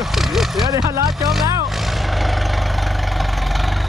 เดี๋ยวเดี๋ยวรอจมแล้ว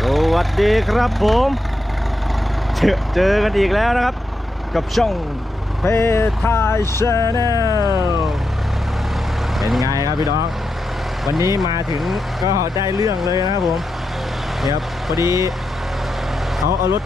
สวัสดีครับผม เจอเจอกันอีกแล้วนะครับ กับช่องเพทายชาแนลเป็นไงครับพี่น้อง วันนี้มาถึงก็ได้เรื่องเลยนะครับผมเดี๋ยวพอดีเขาเอารถ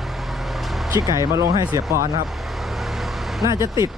ขี้ไก่มาลงให้เสียปอนครับ น่าจะติด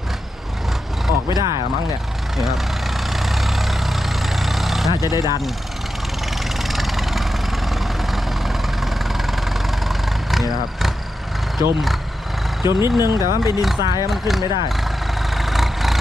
ออกไม่ได้ละมั้งเนี่ยนี่ครับ น่าจะได้ดัน นี่นะครับ จม จมนิดนึงแต่ว่าเป็นดินทรายมันขึ้นไม่ได้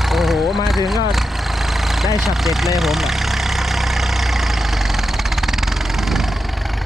โอ้โห มาถึงก็ได้ฉับเด็ดเลยผมอะ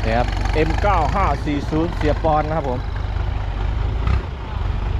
นี่ครับ M9540 เสียปอนนะครับผม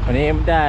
วันนี้ได้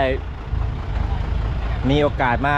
มีโอกาสมา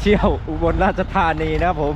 เที่ยวอุบลราชธานีนะครับผม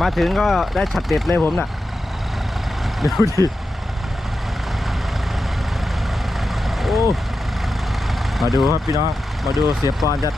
มาถึงก็ได้ฉับเด็ดเลยผมน่ะดูดิโอ้มาดูครับพี่น้อง มาดูเสียปอนจะ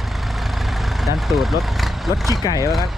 ดันตูดรถรถขี้ไก่ว่างั้น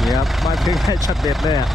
เดี๋ยวมาถึงให้ช็อตเด็ดเลยอะ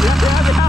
เดี๋ยวเดี๋ยวเดี๋ยว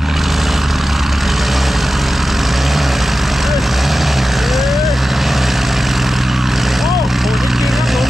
โอ้โหจริงๆครับผม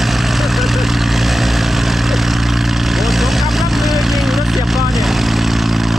โอ้สมคำล่ำลือจริงรถเสียบก่อนเนี่ย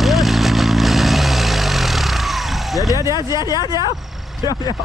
เอ้ยเดี๋ยวเดี๋ยวเดี๋ยวเดี๋ยวเดี๋ยวเดี๋ยว เดี๋ยวเดี๋ยว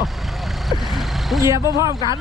มันเหยียบพร้อมกัน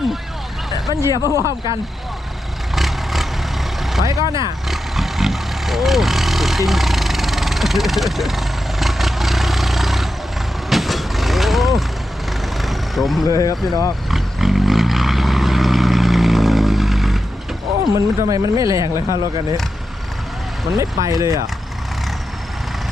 มันเหยียบพร้อมกันไปก่อนน่ะ โอ้สุดจริง โอ้จมเลยครับพี่น้องโอ้มันทำไมมันไม่แรงเลยครับรถคันนี้ มันไม่ไปเลยอะ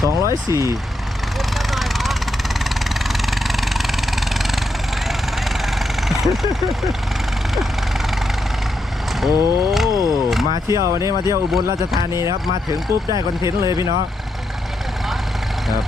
สองร้อยสี่ โอ้ มาเที่ยววันนี้มาเที่ยวอุบลราชธานีนะครับ มาถึงปุ๊บได้คอนเทนต์เลยพี่น้องครับ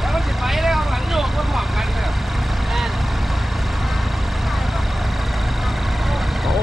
แล้วมันสิไปเลยเอาหลังโยกมาหอมกันแบบ โอ้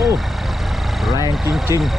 แรงจริงๆ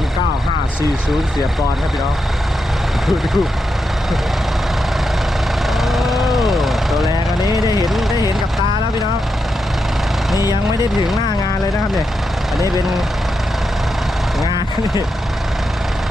M9540 เสียปอนครับพี่น้องดูดูตัวแรงอันนี้ได้เห็นได้เห็นกับตาแล้วพี่น้องนี่ยังไม่ได้ถึงหน้างานเลยนะครับเนี่ยอันนี้เป็นงานนี่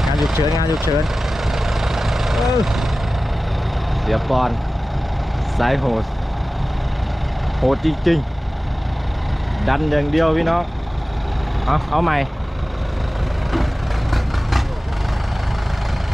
งานฉุกเฉินงานฉุกเฉินเออเสียปอนสายโหดโหดจริงๆ ดันอย่างเดียวพี่น้องเอาเอาใหม่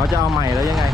เขาจะเอาใหม่แล้วยังไง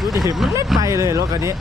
ดูดิมันไม่ไปเลยรถคันนี้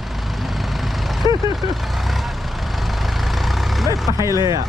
ไม่ไปเลยอะ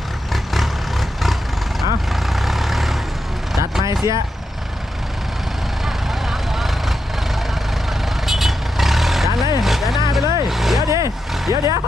เอาจัดใหม่เสียดันเลยดันหน้าไปเลย เดี๋ยวดิเดี๋ยวเดี๋ยว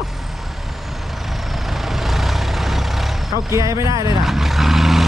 เข้าเกียร์ไม่ได้เลยนะ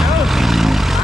เอ้าไป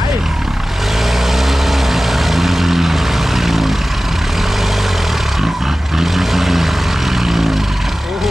โอ้โห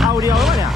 เท่าเดียวแล้วเนี่ย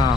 อ้าว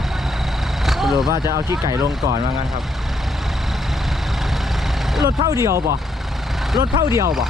สรุปว่าจะเอาขี้ไก่ลงก่อนว่างั้นครับ รถเท่าเดียวป่ะรถเท่าเดียวป่ะ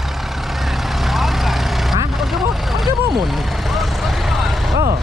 ฮะมันก็บ่มันก็บ่หมุนเออ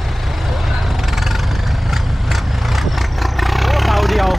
เท่าเดียว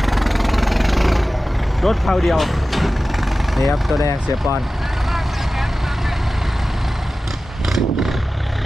รถเท่าเดียวนี่ครับตัวแดงเสียปอน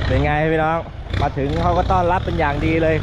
เป็นไงพี่น้อง มาถึงเขาก็ต้อนรับเป็นอย่างดีเลย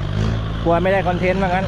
กลัวไม่ได้คอนเทนต์ว่างั้น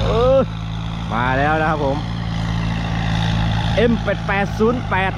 เออมาแล้วนะครับผม M8808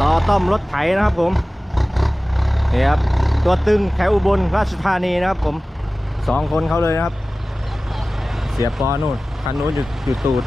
ต่อต้อมรถไถนะครับผมนี่ครับตัวตึงแถวอุบลราชธานีนะครับผมสองคนเขาเลยนะครับ เสียปอนู่นคันนู้นอยู่อยู่ตูด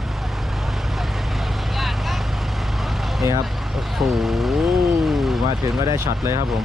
นี่ครับโอ้โหมาถึงก็ได้ช็อตเลยครับผม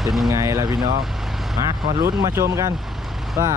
เป็นยังไงล่ะพี่น้อง มามาลุ้นมาชมกัน ว่า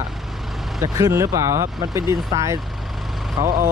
จะขึ้นหรือเปล่าครับ มันเป็นดินทรายเขาเอา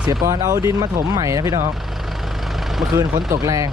เสียปอนเอาดินมาถมใหม่นะพี่น้องเมื่อคืนฝนตกแรง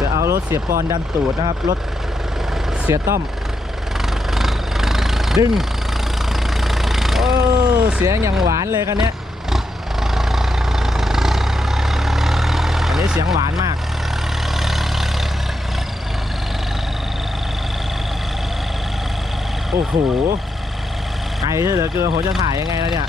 จะเอารถเสียปอนดันตูดนะครับ รถเสียต้อม ดึง โอ้ เสียงอย่างหวานเลยคันเนี้ยอันนี้ เสียงหวานมาก โอ้โห ไกลเหลือเกินผมจะถ่ายยังไงแล้วเนี่ย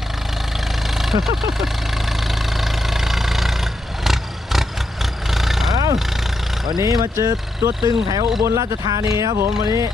เอาวันนี้มาเจอตัวตึงแถวอุบลราชธานีครับผมวันนี้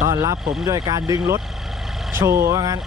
ต้อนรับผมด้วยการดึงรถโชว์ว่างั้น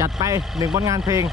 จัดไปหนึ่งผลงานเพลง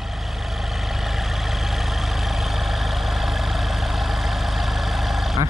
อะ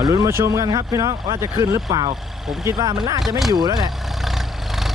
มาลุ้นมาชมกันครับพี่น้องว่าจะขึ้นหรือเปล่า ผมคิดว่ามันน่าจะไม่อยู่แล้วแหละ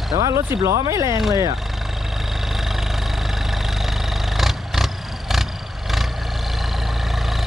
แต่ว่ารถสิบล้อไม่แรงเลยอะ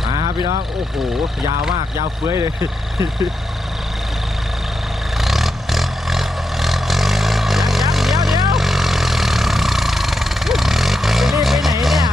มาครับพี่น้อง โอ้โห ยาวมากยาวเฟ้ยเลย ยังยังเดี๋ยวเดี๋ยวจะรีบไปไหนเนี่ย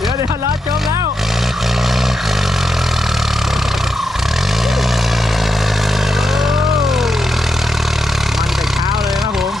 เดี๋ยวเดี๋ยวรอจมแล้วมันแต่เช้าเลยครับผม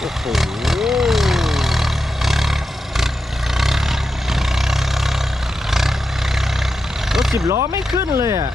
โอ้โหรถสิบล้อไม่ขึ้นเลยอะ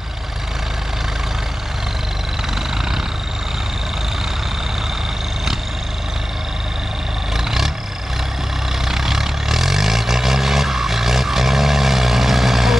โอ้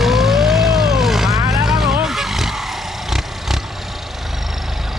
มาแล้วครับผม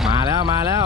มาแล้วมาแล้ว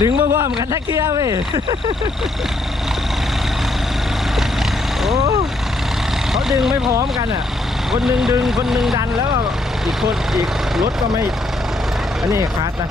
ดึงมาพร้อมกันทักเกียร์เว้ยโอ้เขาดึงไม่พร้อมกันอะ คนหนึ่งดึงคนหนึ่งดันแล้วอีกคนอีกรถก็ไม่ อันนี้คลัดนะ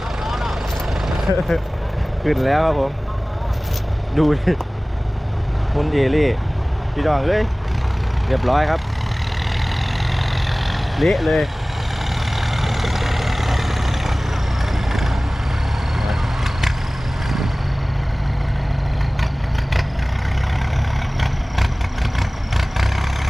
ขึ้นแล้วครับผม ดูดิมุนเอเล่พี่ดองเอ้ยเรียบร้อยครับ เละเลย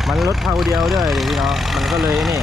มันรถ เท่าเดียวด้วยดิพี่น้องมันก็เลยนี่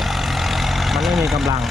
มันไม่มีกำลัง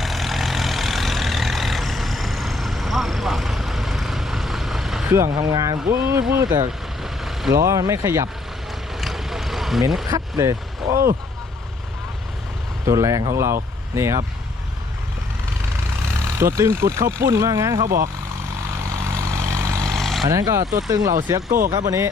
เครื่องทำงานวืดวืดแต่ล้อมันไม่ขยับ เหม็นคัดเลยโอ้ตัวแรงของเรานี่ครับ ตัวตึงกุดเข้าปุ้นว่างั้นเขาบอกอันนั้นก็ตัวตึงเหล่าเสียโก้ครับวันนี้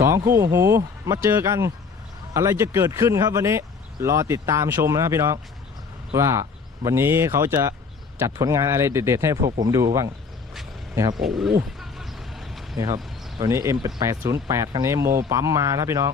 สองคู่หูมาเจอกัน อะไรจะเกิดขึ้นครับวันนี้รอติดตามชมนะครับพี่น้อง ว่าวันนี้เขาจะจัดผลงานอะไรเด็ด ๆ ให้พวกผมดูบ้างนี่ครับโอ้นี่ครับตัวนี้ M8808 คันนี้โมปั๊มมานะพี่น้อง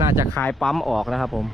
น่าจะคลายปั๊มออกนะครับผม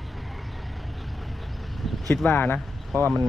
คิดว่านะ เพราะว่ามัน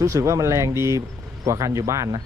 รู้สึกว่ามันแรงดีกว่าคันอยู่บ้านนะ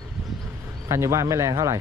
คันอยู่บ้านไม่แรงเท่าไหร่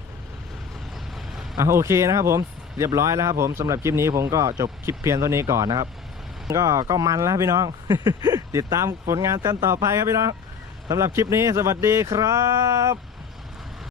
อะโอเคนะครับผม เรียบร้อยแล้วครับผมสำหรับคลิปนี้ผมก็จบคลิปเพียงเท่านี้ก่อนนะครับ ก็ก็มันแล้วพี่น้อง ติดตามผลงานกันต่อไปครับพี่น้องสำหรับคลิปนี้สวัสดีครับ